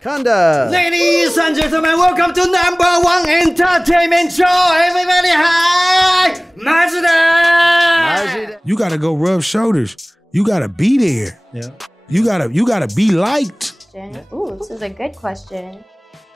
Kanda. Ladies and gentlemen, welcome to number one entertainment show. Everybody, hi, Majida. You gotta go rub shoulders. You gotta be there. Yeah. You gotta you gotta be liked. question. Ooh, this is a good question.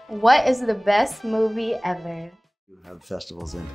What is the best movie ever? You have festivals in.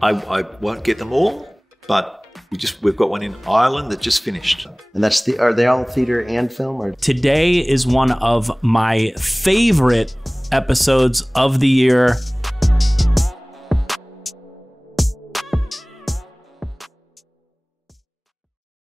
I, I won't get them all, but we just we've got one in Ireland that just finished. And that's the are they all theater and film or Today is one of my favorite episodes of the year